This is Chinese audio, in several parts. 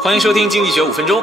欢迎收听《经济学五分钟》，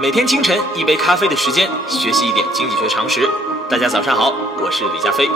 每天清晨一杯咖啡的时间，学习一点经济学常识。大家早上好，我是李佳飞。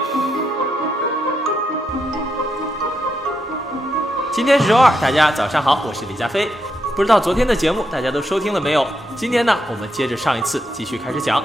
今天是周二，大家早上好，我是李佳飞。不知道昨天的节目大家都收听了没有？今天呢，我们接着上一次继续开始讲。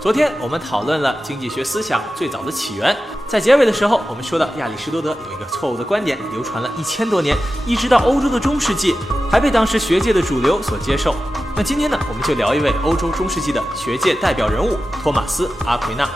昨天我们讨论了经济学思想最早的起源，在结尾的时候，我们说到亚里士多德有一个错误的观点，流传了一千多年，一直到欧洲的中世纪，还被当时学界的主流所接受。那今天呢，我们就聊一位欧洲中世纪的学界代表人物——托马斯·阿奎那。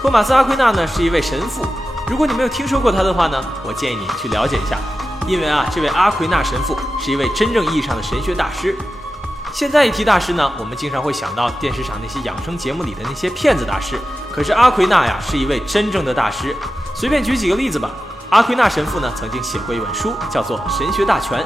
托马斯·阿奎那呢是一位神父，如果你没有听说过他的话呢，我建议你去了解一下，因为啊，这位阿奎那神父是一位真正意义上的神学大师。现在一提大师呢，我们经常会想到电视上那些养生节目里的那些骗子大师。可是阿奎那呀，是一位真正的大师。随便举几个例子吧。阿奎那神父呢，曾经写过一本书，叫做《神学大全》。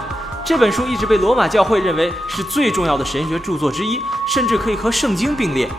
这本书一直被罗马教会认为是最重要的神学著作之一，甚至可以和圣经并列。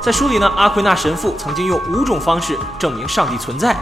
在书里呢，阿奎那神父曾经用五种方式证明上帝存在。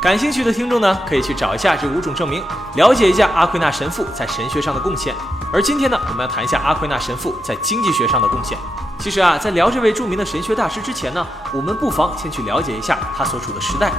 感兴趣的听众呢，可以去找一下这五种证明，了解一下阿奎那神父在神学上的贡献。而今天呢，我们要谈一下阿奎那神父在经济学上的贡献。其实啊，在聊这位著名的神学大师之前呢，我们不妨先去了解一下他所处的时代。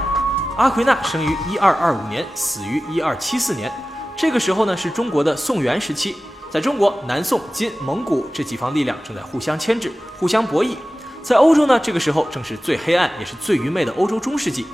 阿奎那生于一二二五年，死于一二七四年。这个时候呢，是中国的宋元时期。在中国，南宋、金、蒙古这几方力量正在互相牵制、互相博弈。在欧洲呢，这个时候正是最黑暗也是最愚昧的欧洲中世纪。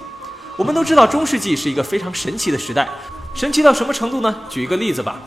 我们都知道，中世纪是一个非常神奇的时代。神奇到什么程度呢？举一个例子吧。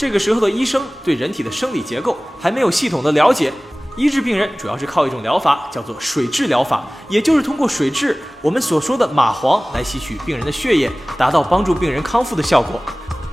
这个时候的医生对人体的生理结构还没有系统的了解，医治病人主要是靠一种疗法，叫做水蛭疗法，也就是通过水蛭，我们所说的蚂蟥来吸取病人的血液，达到帮助病人康复的效果。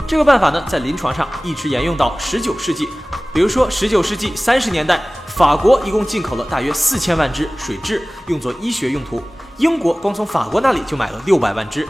这个办法呢，在临床上一直沿用到十九世纪。比如说，十九世纪三十年代，法国一共进口了大约四千万只水蛭，用作医学用途。英国光从法国那里就买了六百万只。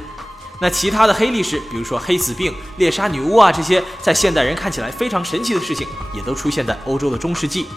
那其他的黑历史，比如说黑死病、猎杀女巫啊，这些在现代人看起来非常神奇的事情，也都出现在欧洲的中世纪。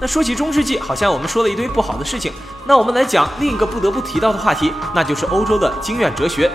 那说起中世纪，好像我们说了一堆不好的事情。那我们来讲另一个不得不提到的话题，那就是欧洲的经院哲学。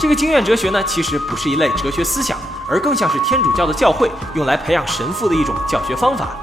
这个经院哲学呢，其实不是一类哲学思想，而更像是天主教的教会用来培养神父的一种教学方法。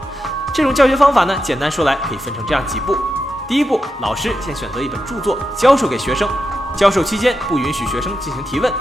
这种教学方法呢，简单说来可以分成这样几步：第一步，老师先选择一本著作教授给学生。教授期间不允许学生进行提问。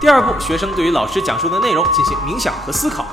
第二步，学生对于老师讲述的内容进行冥想和思考。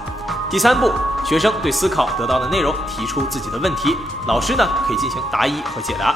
第三步，学生对思考得到的内容提出自己的问题，老师呢可以进行答疑和解答。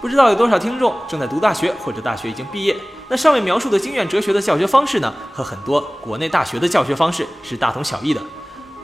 不知道有多少听众正在读大学或者大学已经毕业？那上面描述的经验哲学的教学方式呢，和很多国内大学的教学方式是大同小异的。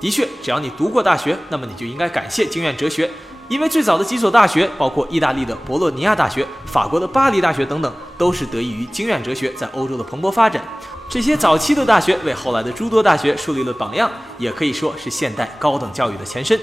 的确，只要你读过大学，那么你就应该感谢经验哲学。因为最早的几所大学，包括意大利的博洛尼亚大学、法国的巴黎大学等等，都是得益于经院哲学在欧洲的蓬勃发展。这些早期的大学为后来的诸多大学树立了榜样，也可以说是现代高等教育的前身。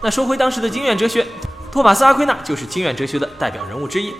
那说回当时的经院哲学，托马斯·阿奎那就是经院哲学的代表人物之一。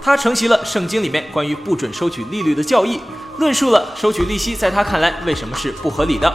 他承袭了圣经里面关于不准收取利率的教义，论述了收取利息在他看来为什么是不合理的。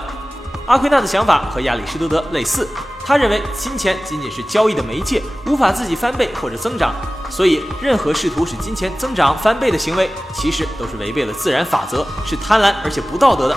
阿奎那的想法和亚里士多德类似。他认为金钱仅仅是交易的媒介，无法自己翻倍或者增长，所以任何试图使金钱增长翻倍的行为，其实都是违背了自然法则，是贪婪而且不道德的。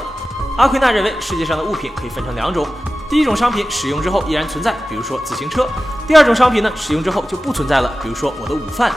阿奎那认为世界上的物品可以分成两种，第一种商品使用之后依然存在，比如说自行车；第二种商品呢，使用之后就不存在了，比如说我的午饭。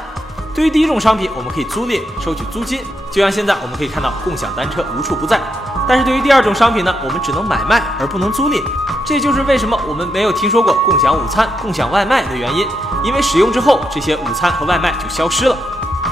对于第一种商品，我们可以租赁收取租金，就像现在我们可以看到共享单车无处不在。但是对于第二种商品呢，我们只能买卖而不能租赁。这就是为什么我们没有听说过共享午餐、共享外卖的原因，因为使用之后这些午餐和外卖就消失了。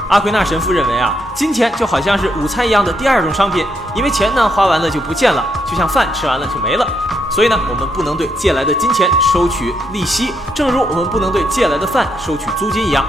阿奎那神父认为啊，金钱就好像是午餐一样的第二种商品，因为钱呢花完了就不见了，就像饭吃完了就没了。所以呢，我们不能对借来的金钱收取利息，正如我们不能对借来的饭收取租金一样。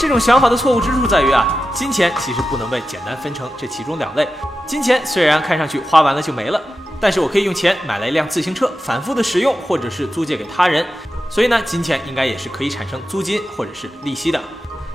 这种想法的错误之处在于啊，金钱其实不能被简单分成这其中两类。金钱虽然看上去花完了就没了，但是我可以用钱买来一辆自行车，反复的使用，或者是租借给他人。所以呢，金钱应该也是可以产生租金或者是利息的。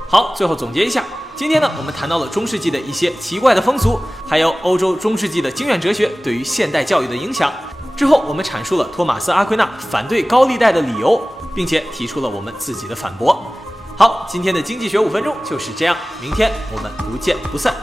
好，最后总结一下，今天呢，我们谈到了中世纪的一些奇怪的风俗，还有欧洲中世纪的经院哲学对于现代教育的影响。之后，我们阐述了托马斯·阿奎那反对高利贷的理由，并且提出了我们自己的反驳。好，今天的经济学五分钟就是这样，明天我们不见不散。